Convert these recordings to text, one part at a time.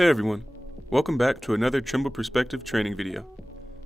Hey everyone, welcome back to another Trimble Perspective training video.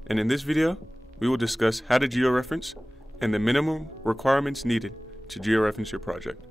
And in this video, we will discuss how to georeference and the minimum requirements needed to georeference your project.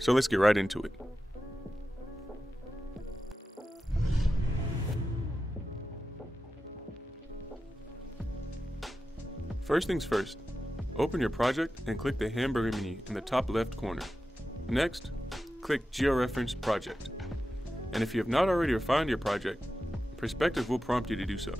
So let's get right into it. First things first, open your project and click the hamburger menu in the top left corner. Next, click Georeference Project. And if you have not already refined your project, Perspective will prompt you to do so.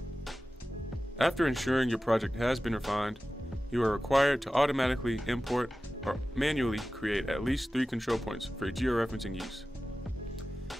After ensuring your project has been refined, you are required to automatically import or manually create at least three control points for georeferencing use.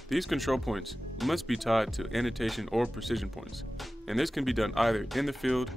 These control points must be tied to annotation or precision points, and this can be done either in the field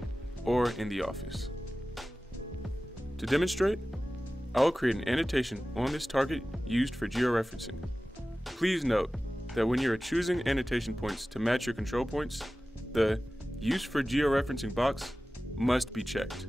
or in the office. To demonstrate, I will create an annotation on this target used for georeferencing. Please note that when you are choosing annotation points to match your control points, the Use for Georeferencing box must be checked.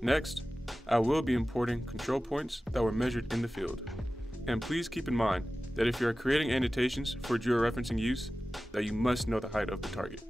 Next, I will be importing control points that were measured in the field. And please keep in mind that if you are creating annotations for georeferencing use, that you must know the height of the target.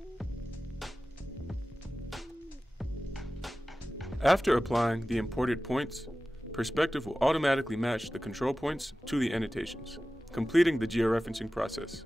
After applying the imported points, Perspective will automatically match the control points to the annotations, completing the georeferencing process.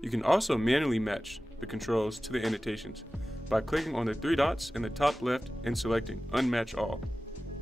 You can also manually match the controls to the annotations by clicking on the three dots in the top left and selecting Unmatch All,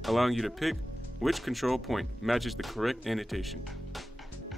allowing you to pick which control point matches the correct annotation.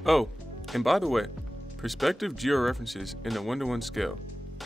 Oh, and by the way, Perspective georeferences in a 1 to 1 scale,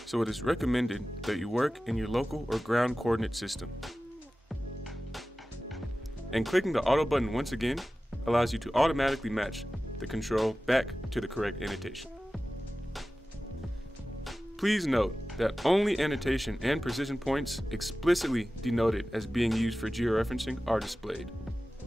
so it is recommended that you work in your local or ground coordinate system. And clicking the auto button once again allows you to automatically match the control back to the correct annotation. Please note that only annotation and precision points explicitly denoted as being used for georeferencing are displayed,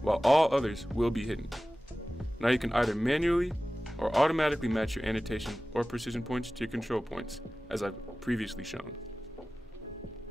while all others will be hidden. Now you can either manually or automatically match your annotation or precision points to your control points, as I've previously shown.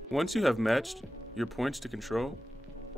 Once you have matched your points to control,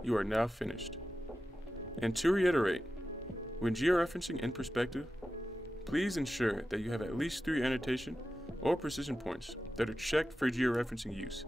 you are now finished. And to reiterate, when georeferencing in perspective, please ensure that you have at least three annotation or precision points that are checked for georeferencing use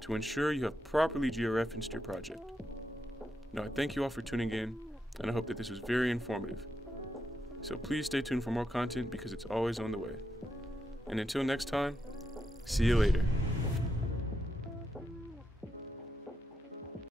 to ensure you have properly georeferenced your project. Now, I thank you all for tuning in, and I hope that this was very informative. So please stay tuned for more content because it's always on the way. And until next time, see you later.